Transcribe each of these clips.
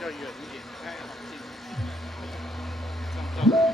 要较远一点你看一下好近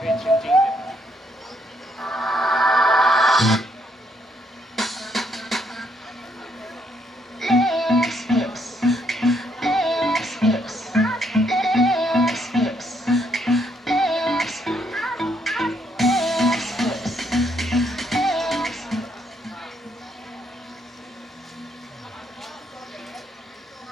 可以前进一点。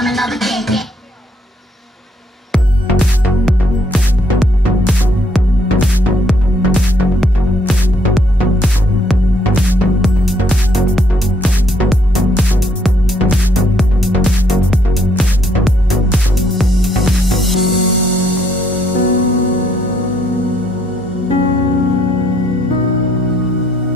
I'm another game.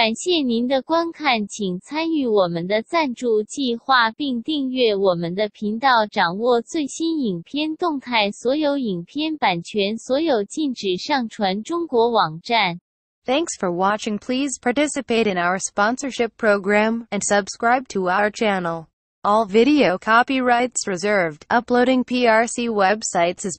感谢您的观看，请参与我们的赞助计划，并订阅我们的频道，掌握最新影片动态。所有影片版权所有禁止上传中国网站。 Thanks for watching. Please participate in our sponsorship program and subscribe to our channel. All video copyrights reserved. Uploading PRC websites is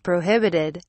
prohibited.